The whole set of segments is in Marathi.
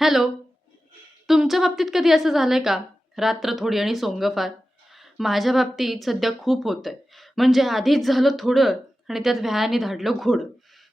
हॅलो. तुमच्या बाबतीत कधी असं झालंय का? रात्र थोडी आणि सोंग फार. माझ्या बाबतीत सध्या खूप होतंय. म्हणजे आधीच झालं थोडं आणि त्यात व्यायाने धाडलं घोडं.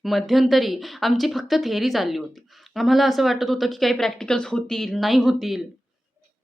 मध्यंतरी आमची फक्त थेअरी चालली होती. आम्हाला असं वाटत होतं की काही प्रॅक्टिकल्स होतील, नाही होतील.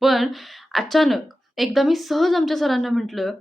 पण अचानक एकदा मी सहज आमच्या सरांना म्हटलं,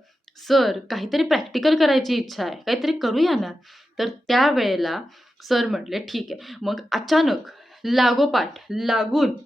"सर, काहीतरी प्रॅक्टिकल करायची इच्छा आहे. काहीतरी करूया ना?" तर त्यावेळेला सर म्हटले, "ठीक आहे." मग अचानक लागोपाठ लागून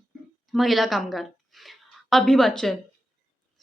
महिला कामगार, अभिवाचन,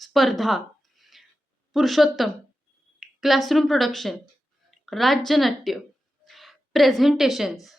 स्पर्धा, पुरुषोत्तम, क्लासरूम प्रोडक्शन, राज्यनाट्य, प्रेझेंटेशन्स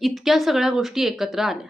इतक्या सगळ्या गोष्टी एकत्र आल्या.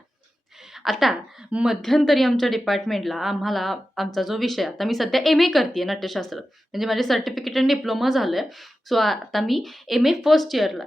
आता मध्यंतरी आमच्या डिपार्टमेंटला आम्हाला आमचा जो विषय आता मी सध्या एम-ए करते नाट्यशास्त्र. म्हणजे माझे सर्टिफिकेट आणि डिप्लोमा झालं आहे सो आता मी एम-ए फर्स्ट इयरला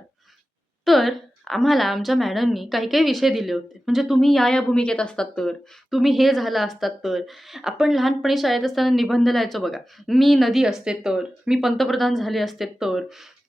तर आम्हाला आमच्या मॅडमनी काही-काही विषय दिले होते. म्हणजे तुम्ही या-या भूमिकेत असतात तर, तुम्ही हे झालं असतात तर. आपण लहानपणी शाळेत असताना निबंध लिहायचो बघा. मी नदी असते तर, मी पंतप्रधान झाले असते तर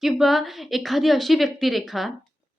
किंवा एखादी अशी व्यक्तिरेखा,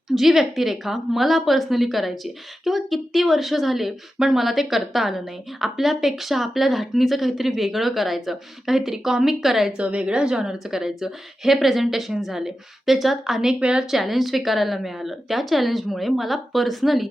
जी व्यक्तिरेखा मला पर्सनली करायची आहे किंवा किती वर्ष झाले पण मला ते करता आलं नाही. आपल्यापेक्षा आपल्या धाटणीचं काहीतरी वेगळं करायचं, काहीतरी कॉमिक करायचं, वेगळ्या जॉनरचं करायचं, हे प्रेझेंटेशन झाले. त्याच्यात अनेक वेळा चॅलेंज स्वीकारायला मिळालं. त्या चॅलेंजमुळे मला पर्सनली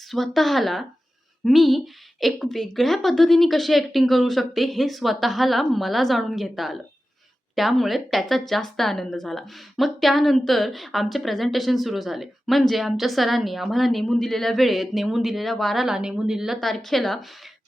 स्वतःला मी एक वेगळ्या पद्धतीने कशी ॲक्टिंग करू शकते, हे स्वतःला मला जाणून घेता आलं. त्यामुळे त्याचा जास्त आनंद झाला. मग त्यानंतर आमचे प्रेझेंटेशन सुरू झाले. म्हणजे आमच्या सरांनी आम्हाला नेमून दिलेल्या वेळेत, नेमून दिलेल्या वाराला, नेमून दिलेल्या तारखेला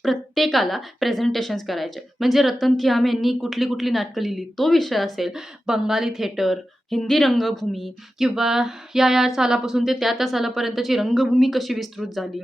प्रत्येकाला प्रेझेंटेशन्स करायचे. म्हणजे रतन थियाम यांनी कुठली-कुठली नाटकं लिहिली, तो विषय असेल, बंगाली थिएटर, हिंदी रंगभूमी किंवा या-या सालापासून ते त्या-त्या सालापर्यंतची रंगभूमी कशी विस्तृत झाली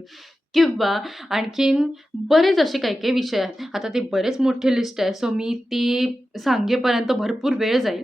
किंवा आणखीन बरेच असे काही-काही विषय आहेत. आता ते बरेच मोठे लिस्ट आहे. सो मी ती सांगेपर्यंत भरपूर वेळ जाईल.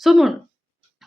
सो म्हणून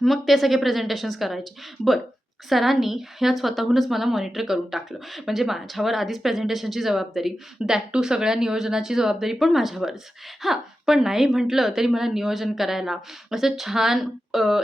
मग ते सगळे प्रेझेंटेशन्स करायचे. बरं, सरांनी ह्यात स्वतःहूनच मला मॉनिटर करून टाकलं. म्हणजे माझ्यावर आधीच प्रेझेंटेशनची जबाबदारी, दॅट टू सगळ्या नियोजनाची जबाबदारी पण माझ्यावरच. हां, पण नाही म्हटलं तरी मला नियोजन करायला, असं छान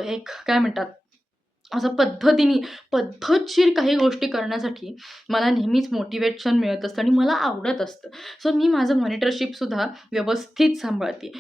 एक काय म्हणतात, असं पद्धतीने पद्धतशीर काही गोष्टी करण्यासाठी मला नेहमीच मोटिवेशन मिळत असतं आणि मला आवडत असतं. सो मी माझं मॉनिटरशिपसुद्धा व्यवस्थित सांभाळते.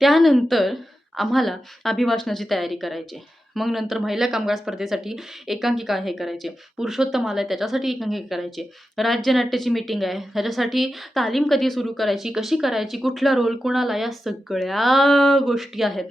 त्यानंतर आम्हाला अभिभाषणाची तयारी करायची आहे. मग नंतर महिला कामगार स्पर्धेसाठी एकांकिका हे करायचे पुरुषोत्तम आलाय त्याच्यासाठी एकांकिका करायचे राज्यनाट्याची मीटिंग आहे, त्याच्यासाठी तालीम कधी सुरू करायची, कशी करायची, कुठला रोल कोणाला, या सगळ्या गोष्टी आहेत.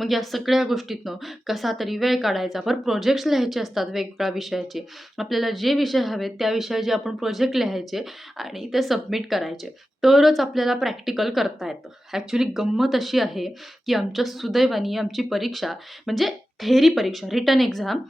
मग या सगळ्या गोष्टीतनं कसा तरी वेळ काढायचा. पर प्रोजेक्ट्स लिहायचे असतात वेगवेगळ्या विषयाचे. आपल्याला जे विषय हवेत त्या विषयाचे आपण प्रोजेक्ट लिहायचे आणि ते सबमिट करायचे. तरच आपल्याला प्रॅक्टिकल करता येतं. ॲक्च्युली गंमत अशी आहे, की आमच्या सुदैवानी आमची परीक्षा म्हणजे थेरी परीक्षा, रिटर्न एक्झाम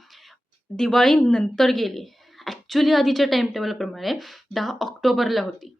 दिवाळीनंतर गेली. ॲक्च्युली आधीच्या टाईम टेबलप्रमाणे दहा ऑक्टोबरला होती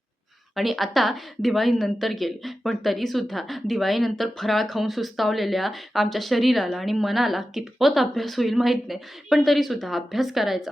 आणि आता दिवाळीनंतर गेली. पण तरीसुद्धा दिवाळीनंतर फराळ खाऊन सुस्तावलेल्या आमच्या शरीराला आणि मनाला कितपत अभ्यास होईल माहीत नाही. पण तरीसुद्धा अभ्यास करायचा.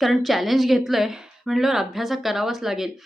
कारण चॅलेंज घेतलं आहे म्हटल्यावर अभ्यास करावाच लागेल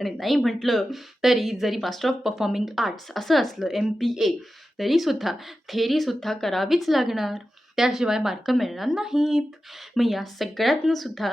आणि नाही म्हटलं तरी जरी मास्टर ऑफ परफॉर्मिंग आर्ट्स असं असलं, एम-पी-ए तरीसुद्धा थेरीसुद्धा करावीच लागणार. त्याशिवाय मार्क मिळणार नाहीत. मग या सगळ्यातनं सुद्धा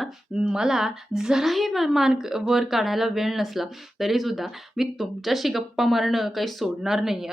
मला जराही मार्क मान वर काढायला वेळ नसला तरीसुद्धा मी तुमच्याशी गप्पा मारणं काही सोडणार नाही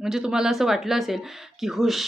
म्हणजे तुम्हाला असं वाटलं असेल, की हुश,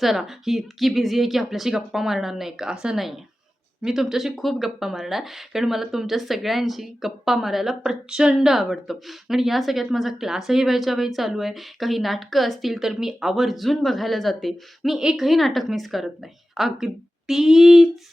चला ही इतकी बिझी आहे की आपल्याशी गप्पा मारणार नाही का? असं नाही आहे. मी तुमच्याशी खूप गप्पा मारणार कारण मला तुमच्या सगळ्यांशी गप्पा मारायला प्रचंड आवडतं आणि या सगळ्यात माझा क्लासही वेळच्या वेळी चालू आहे. काही नाटकं असतील तर मी आवर्जून बघायला जाते. मी एकही नाटक मिस करत नाही. अगदीच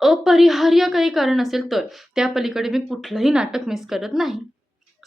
अपरिहार्य काही कारण असेल तर. त्या पलीकडे मी कुठलंही नाटक मिस करत नाही.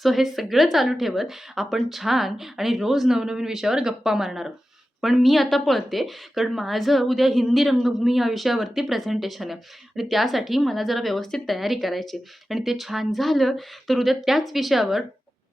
सो हे सगळं चालू ठेवत आपण छान आणि रोज नवनवीन विषयावर गप्पा मारणार आहोत. पण मी आता पळते कारण माझं उद्या हिंदी रंगभूमी या विषयावरती प्रेझेंटेशन आहे आणि त्यासाठी मला जरा व्यवस्थित तयारी करायची आणि ते छान झालं तर उद्या त्याच विषयावर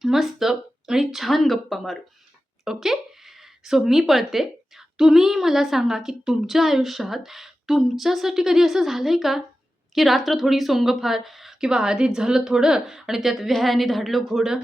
मस्त आणि छान गप्पा मारू. ओके? सो मी पळते. तुम्हीही मला सांगा, की तुमच्या आयुष्यात तुमच्यासाठी कधी असं झालं आहे का, की रात्र थोडी सोंगफार किंवा आधीच झालं थोडं आणि त्यात व्यायाने धाडलं घोडं?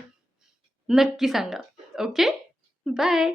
नक्की सांगा. ओके? बाय.